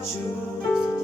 бачу,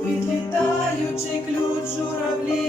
відлітаючи ключ журавлі,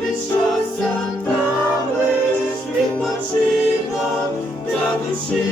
від щастя, там лиш відпочинок для душі.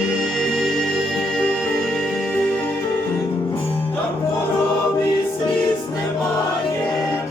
Там хворобі сліз немає,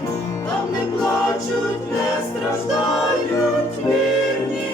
там не плачуть, не страждають вірні,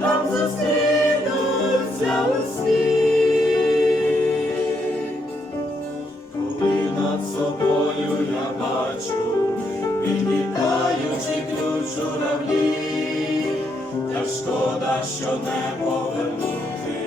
там зустрінуться усі. Коли над собою я бачу, відлітаючи ключ журавлі, та шкода, що не повернути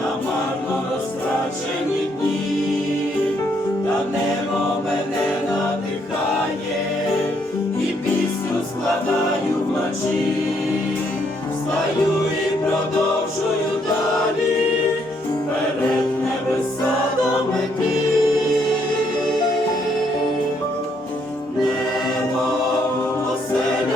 на марно розтрачені дні, та небо мене надихає, і пісню складаю вночі,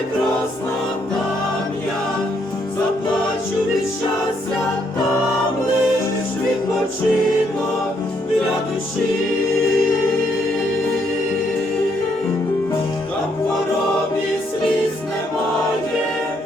прекрасна, там заплачу від щастя, там лиш відпочинок для душі. Там хворобі сліз немає,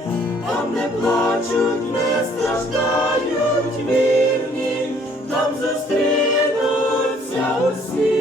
там не плачуть, не страждають вірні, там зустрінуться усі.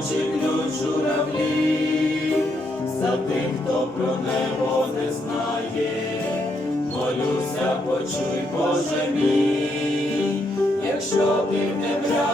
Відлітаючи ключ журавлі, за тим, хто про небо не знає, молюся, почуй, Боже мій, якщо ти в темряві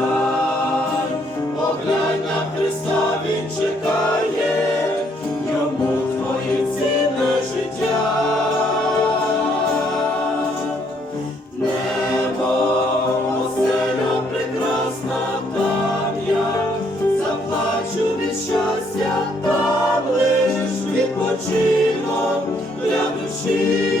заплачу від щастя, там лиш відпочинок для душі.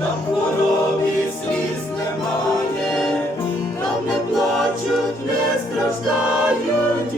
Там хворобі сліз немає, там не плачуть, не страждають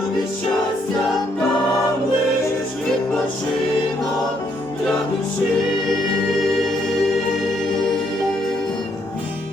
від щастя, там лиш відпочинок для душі.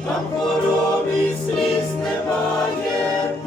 Там хворобі сліз немає,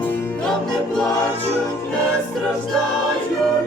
там не плачуть, не страждають.